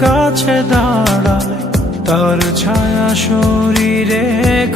কাছে দাঁড়ালে তার ছায়া শরীরে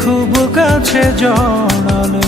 খুব কাছে জড়ালে।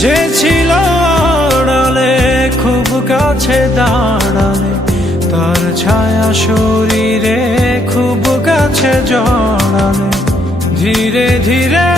যে ছিল আড়ালে খুব কাছে দাঁড়ালে, তার ছায়া শরীরে খুব কাছে জড়ালে। ধীরে ধীরে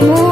more.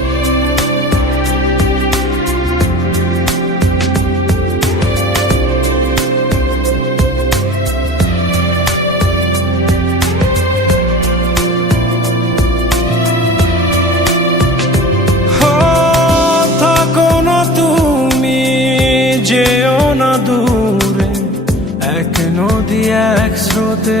নদী এক স্রোতে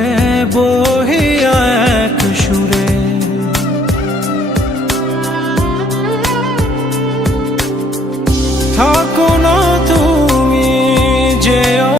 বহিয়া এক সুরে। থাকো